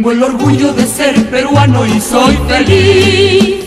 Tengo el orgullo de ser peruano y soy feliz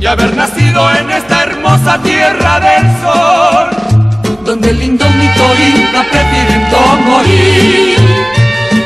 y haber nacido en esta hermosa tierra del sol, donde el indómito inca prefieren morir.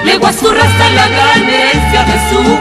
Legua su raza la gran de su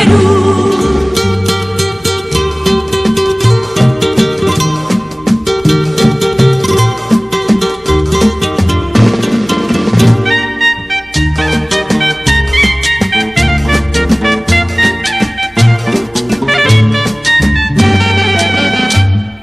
Perú.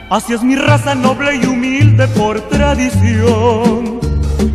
Así es mi raza noble y humilde por tradición.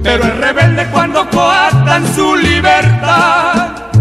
Pero es rebelde cuando coartan su libertad.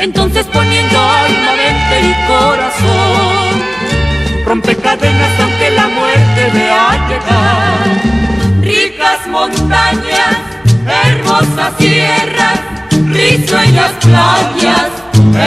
Entonces poniendo alma, mente y corazón, rompe cadenas aunque la muerte vea llegar. Ricas montañas, hermosas sierras, risueñas playas,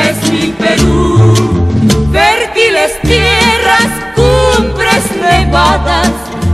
es mi Perú. Fértiles tierras, cumbres nevadas,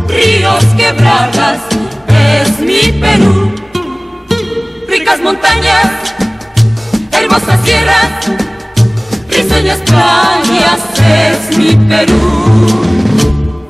ríos quebradas, es mi Perú. Ricas montañas, hermosas sierras, risueñas playas, es mi Perú.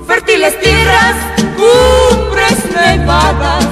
Fértiles tierras, cumbres nevadas,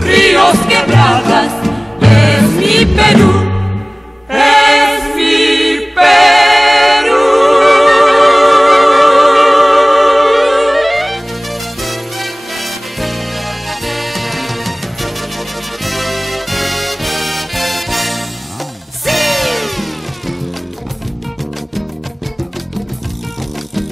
ríos quebradas, es mi Perú,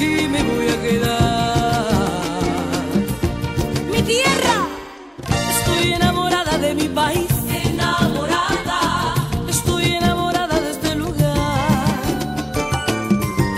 aquí me voy a quedar. Mi tierra, estoy enamorada de mi país, enamorada, estoy enamorada de este lugar,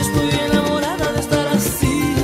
estoy enamorada de estar así.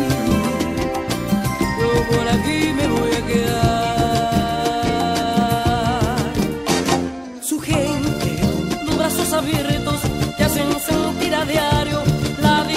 Yo por aquí me voy a quedar. Su gente, los brazos abiertos, te hacen sentir a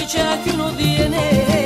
dice che uno viene.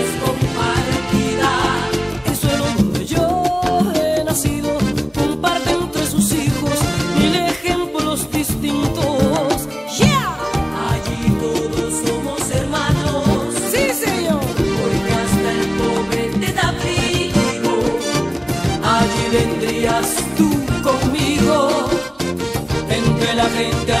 Gente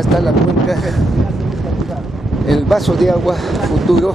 está la cuenca, el vaso de agua futuro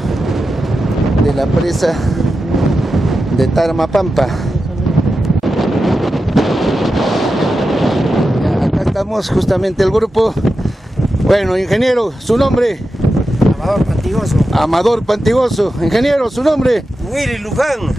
de la presa de Tarmapampa. Justamente al grupo. Bueno, ingeniero, su nombre. Amador Pantigoso. Amador Pantigoso. Ingeniero, su nombre. Willy Luján.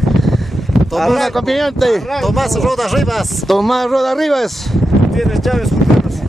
¿Algún acompañante? Tomás Roda Rivas. Tomás Roda Rivas. Tienes Chávez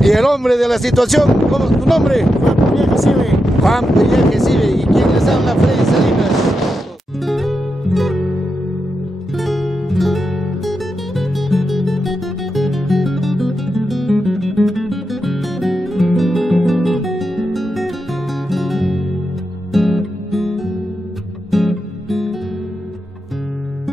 Y el hombre de la situación, ¿cómo tu nombre? Juan Sive. Juan. ¿Y quién les habla? Freddy Salinas.